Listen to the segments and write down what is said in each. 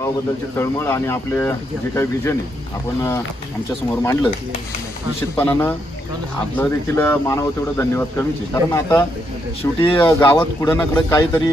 गावाबद्दलची तळमळ आणि आपले जे काही विजन आहे आपण आमच्यासमोर मांडलं. निश्चितपणानं आपलं देखील मानावं तेवढं धन्यवाद कमीच कारण आता शेवटी गावात कुठं ना कुठं काहीतरी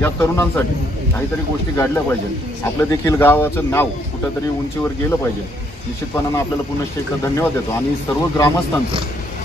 या तरुणांसाठी काहीतरी गोष्टी घडल्या पाहिजे आपलं देखील गावाचं नाव कुठंतरी उंचीवर गेलं पाहिजे. निश्चितपणानं आपल्याला पुनश्च एकदा धन्यवाद देतो. आणि सर्व ग्रामस्थांचं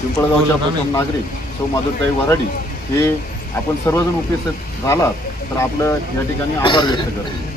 पिंपळगावच्या प्रथम नागरिक सौ माधुरताई वराडी हे आपण सर्वजण उपस्थित झालात तर आपलं या ठिकाणी आभार व्यक्त करतो.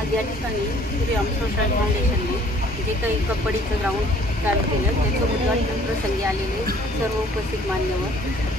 आज या ठिकाणी श्री सोशल फाउंडेशनने जे काही कबड्डीचं ग्राउंड चालू केलं त्याचं उद्घाटन प्रसंगी आलेले सर्व उपस्थित मान्यवर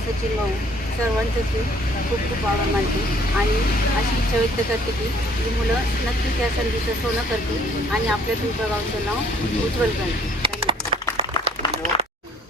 सचिन भाऊ सर्वांचं खूप खूप आभार मानते. आणि अशी इच्छा व्यक्त करते की ही मुलं नक्की त्या संधीचं सोनं करतील आणि आपल्या पिंपळगावचं नाव उज्ज्वल करतील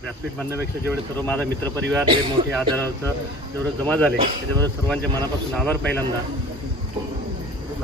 व्यासपीठ म्हणण्यापेक्षा जेवढे सर्व माझा मित्रपरिवार जे मोठे आधाराचं जेवढं जमा झाले त्याच्याबरोबर सर्वांच्या मनापासून आभार पहिल्यांदा.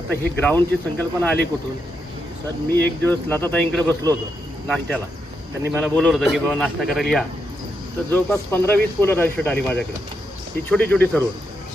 आता ही ग्राउंडची संकल्पना आली कुठून? सर मी एक दिवस लताताईंकडे बसलो होतो नाश्त्याला. त्यांनी मला बोलवलं होतं की बाबा नाश्ता करायला या. तर जवळपास पंधरा वीस पोलर आयुष्यात आली माझ्याकडं. ही छोटी छोटी सर्व.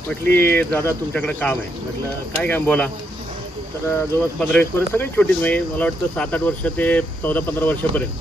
म्हटली दादा तुमच्याकडे काम आहे. म्हटलं काय काम बोला. तर जवळपास पंधरा वीस पोरं सगळी छोटीच म्हणजे मला वाटतं सात आठ वर्ष ते चौदा पंधरा वर्षापर्यंत.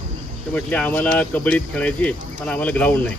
ते म्हटले आम्हाला कबड्डीत खेळायची पण आम्हाला ग्राउंड नाही.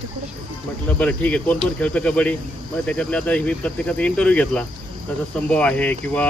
म्हटलं बरं ठीक आहे. कोण कोण खेळतं कबड्डी? मग त्याच्यातल्या आता मी प्रत्येकाचा इंटरव्ह्यू घेतला. त्याचा संभव आहे किंवा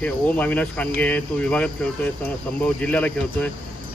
हे ओम अविनाश खांडगे तो विभागात खेळतोय स- संभव जिल्ह्याला खेळतोय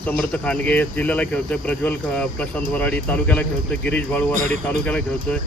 समर्थ खांडगे जिल्ह्याला खेळतोय प्रज्वल प्रशांत वराडी तालुक्याला खेळतोय गिरीश बाळू वराडी तालुक्याला खेळतोय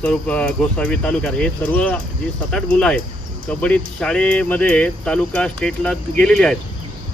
स्वरूप गोसावी तालुक्यात. हे सर्व जी सात आठ मुलं आहेत कबड्डीत शाळेमध्ये तालुका स्टेटला गेलेली आहेत.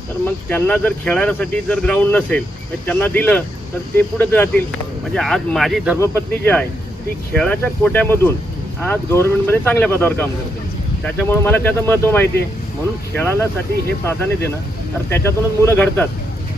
तर मग त्यांना जर खेळायसाठी जर ग्राउंड नसेल तर त्यांना दिलं तर ते पुढे जातील. म्हणजे आज माझी धर्मपत्नी जी आहे ती खेळाच्या कोट्यामधून आज गव्हर्नमेंटमध्ये चांगल्या पदावर काम करते त्याच्यामुळे मला त्याचं महत्त्व माहिती आहे. म्हणून खेळालासाठी हे प्राधान्य देणं तर त्याच्यातूनच मुलं घडतात.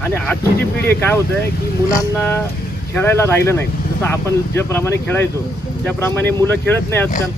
आणि आजची जी पिढी काय होतं आहे की मुलांना खेळायला राहिलं नाही. जसं आपण ज्याप्रमाणे खेळायचो त्याप्रमाणे मुलं खेळत नाही आजकाल.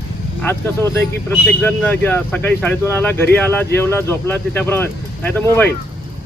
आज कसं होतं आहे की प्रत्येकजण सकाळी शाळेतून आला घरी आला जेवला झोपला ते त्याप्रमाणे. नाही तर मोबाईल.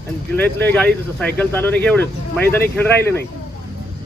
आणि जिल्ह्यातले गाडी सायकल चालवणे एवढेच. मैदानी खेळ राहिले नाही.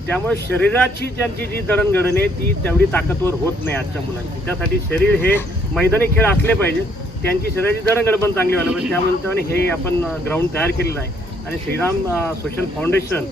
त्यामुळे शरीराची त्यांची जी जडणघडण आहे ती तेवढी ताकदवर होत नाही आजच्या मुलांची. त्यासाठी शरीर हे मैदानी खेळ असले पाहिजेत. त्यांची शरीराची जडणघडण पण चांगली व्हायला पाहिजे त्यामुळे हे आपण ग्राउंड तयार केलेलं आहे. आणि श्रीराम सोशल फाउंडेशन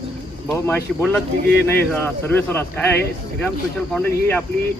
भाऊ माझ्याशी बोललात की नाही सर्वे आज काय आहे? श्रीराम सोशल फाउंडेशन ही आपली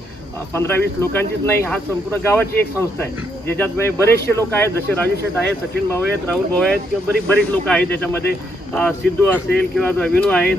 पंधरा वीस लोकांचीच नाही हा संपूर्ण गावाची एक संस्था आहे. ज्याच्यात म्हणजे बरेचसे लोक आहेत जसे राजू शेठ आहेत सचिन भाऊ आहेत राहुल भाऊ आहेत किंवा बरी बरीच लोक आहेत. त्याच्यामध्ये सिद्धू असेल किंवा विनू आहेत.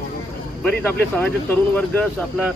बरीच आपले समाजाचे तरुण वर्ग आपला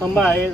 संभा आहे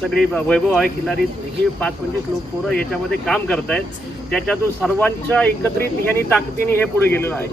सगळी वैभव आहे किनारी ही पाच पंचवीस लोक पोरं याच्यामध्ये काम करत आहेत त्याच्यातून सर्वांच्या एकत्रित यांनी ताकदीने हे पुढे गेलेलं आहे.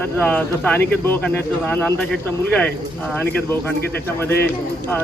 तर जसं अनिकेत भाऊ खांडे अनंता शेठचा मुलगा आहे अनिकेत भाऊ खांडके त्याच्यामध्ये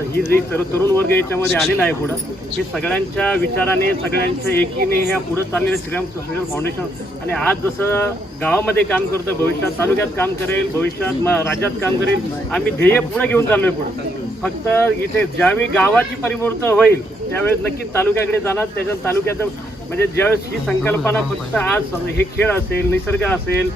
ही जी तर तरुण वर्ग याच्यामध्ये आलेला आहे पुढं. हे सगळ्यांच्या विचाराने सगळ्यांच्या एकीने ह्या पुढं चाललेलं श्रीराम सोशल फाउंडेशन आणि आज जसं गावामध्ये काम करतं भविष्यात तालुक्यात काम करेल भविष्यात म- राज्यात काम करेल आम्ही ध्येय पुढे घेऊन चाललो आहे पुढं. फक्त इथे ज्यावेळी गावाची परिवर्तन होईल त्यावेळेस नक्कीच तालुक्याकडे जाणार त्याच्यात तालुक्याचं म्हणजे ज्यावेळेस ही संकल्पना फक्त आज हे खेळ असेल निसर्ग असेल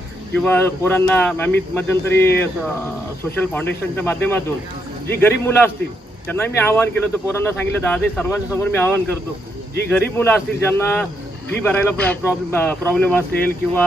किंवा पोरांना आम्ही मध्यंतरी सोशल फाउंडेशनच्या माध्यमातून जी गरीब मुलं असतील त्यांना मी आवाहन केलं होतं पोरांना सांगितलं दादा सर्वांच्या समोर मी आवाहन करतो जी गरीब मुलं असतील ज्यांना फी भरायला प्रॉब्लेम प्रॉब्लेम असेल किंवा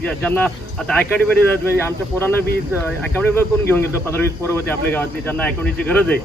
ज्या- ज्यांना आता अकॅडमीमध्ये जात म्हणजे आमच्या पोरांना मी अकॅडमीमध्ये करून घेऊन गेलो पंधरा वीस पोरं होते आपल्या गावातली ज्यांना अकॅडमीची गरज आहे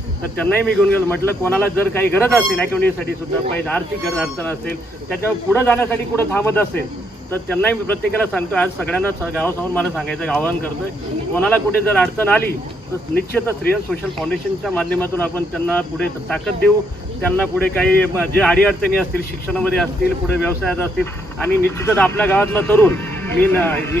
तर त्यांनाही मी घेऊन गेलो. म्हटलं कोणाला जर काही गरज असेल अकॅडमीसाठी सुद्धा पाहिजे आर्थिक गरज अडचण असेल त्याच्यावर पुढं जाण्यासाठी कुठं थांबत असेल तर त्यांनाही मी प्रत्येकाला सांगतो आज सगळ्यांना गावासमोर मला सांगायचं आवाहन करतोय. कोणाला कुठे जर अडचण आली तर निश्चितच स्त्रियन सोशल फाउंडेशनच्या माध्यमातून आपण त्यांना पुढे ताकद देऊ. त्यांना पुढे काही जे अडीअडचणी असतील शिक्षणामध्ये असतील पुढे व्यवसायात असतील आणि निश्चितच आपल्या गावातला तरुण मी मी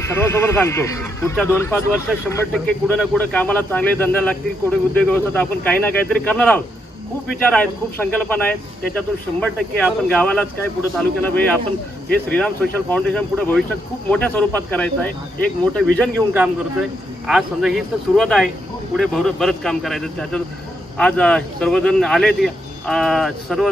सर्वसमोर सांगतो पुढच्या दोन पाच वर्षात शंभर टक्के कुठं ना कुठं कामाला चांगले धंदे लागतील कुठे उद्योग व्यवस्था आपण काही ना काहीतरी करणार आहोत. खूप विचार आहेत खूप संकल्पना आहेत. त्याच्यातून शंभर टक्के आपण गावालाच काय पुढे तालुक्याला भाई आपण हे श्रीराम सोशल फाउंडेशन पुढे भविष्यात खूप मोठ्या स्वरूपात करायचं आहे. एक मोठं विजन घेऊन काम करतोय. आज समजा ही तर सुरुवात आहे. पुढे भर बरंच काम करायचं त्याच्यात आज सर्वजण आले ते सर्व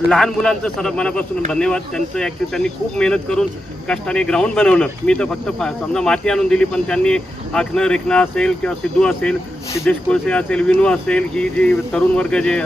लहान मुलांचं सर्व मनापासून धन्यवाद. त्यांचं ॲक्च्युली त्यांनी खूप मेहनत करून कष्टाने ग्राउंड बनवलं. मी तर फक्त समजा माती आणून दिली पण त्यांनी आखणं रेखणं असेल किंवा सिद्धू असेल सिद्धेश कोळसे असेल विनू असेल ही जी तरुण वर्ग जे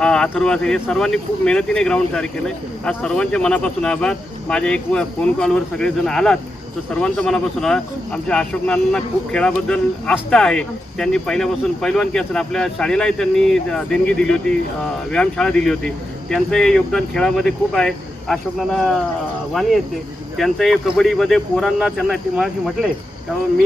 अथर्व असेल हे सर्वांनी खूप मेहनतीने ग्राउंड तयार केलं आहे आज सर्वांच्या मनापासून आभार. माझ्या एक व- फोन कॉलवर सगळेजण आलात. तर सर्वांचं मनापासून आमच्या अशोकनांना खूप खेळाबद्दल आस्था आहे. त्यांनी पहिल्यापासून पैलवानकी असताना आपल्या शाळेलाही त्यांनी द- देणगी दिली होती व्यायामशाळा दिली होती. त्यांचंही योगदान खेळामध्ये खूप आहे. अशोकनाना वाणी येते त्यांचंही कबड्डीमध्ये पोरांना त्यांना ते मराठी म्हटले त्यामुळे मी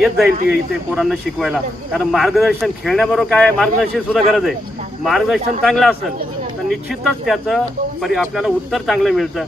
येत जाईल ती इथे पोरांना शिकवायला. कारण मार्गदर्शन खेळण्याबरोबर काय मार्गदर्शन सुद्धा गरज आहे. मार्गदर्शन चांगलं असेल तर निश्चितच त्याचं परि आपल्याला उत्तर चांगलं मिळतं.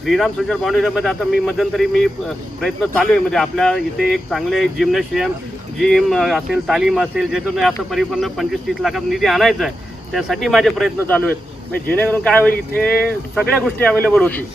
श्रीराम सोशल फाउंडेशनमध्ये आता मी मध्यंतरी मी प्रयत्न चालू आहे. म्हणजे आपल्या इथे एक चांगले जिम्नॅशियम जिम असेल तालीम असेल ज्याच्यातून असं परिपूर्ण पंचवीस तीस लाखात निधी आणायचा आहे त्यासाठी माझे प्रयत्न चालू आहेत. म्हणजे जेणेकरून काय होईल इथे सगळ्या गोष्टी अवेलेबल होतील.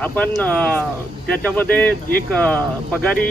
आपण त्याच्यामध्ये एक पगारी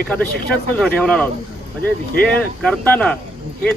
एखादं शिक्षक पण ठेवणार आहोत. म्हणजे हे करताना हे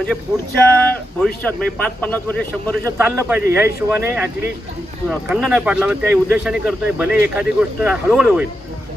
म्हणजे पुढच्या भविष्यात म्हणजे पाच पन्नास वर्ष शंभर वर्ष चाललं पाहिजे. या हिशोबाने ॲटलिस्ट खंड नाही पाडला त्या उद्देशाने करतोय. भले एखादी गोष्ट हळूहळू होईल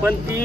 पण ती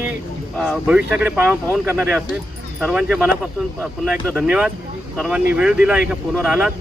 भविष्याकडे पा पाहून करणारी असेल. सर्वांच्या मनापासून पुन्हा एकदा धन्यवाद. सर्वांनी वेळ दिला एका फोनवर आलात.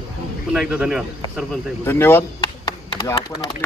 पुन्हा एकदा धन्यवाद. सरपंच साहेब. धन्यवाद. म्हणजे आपण आपले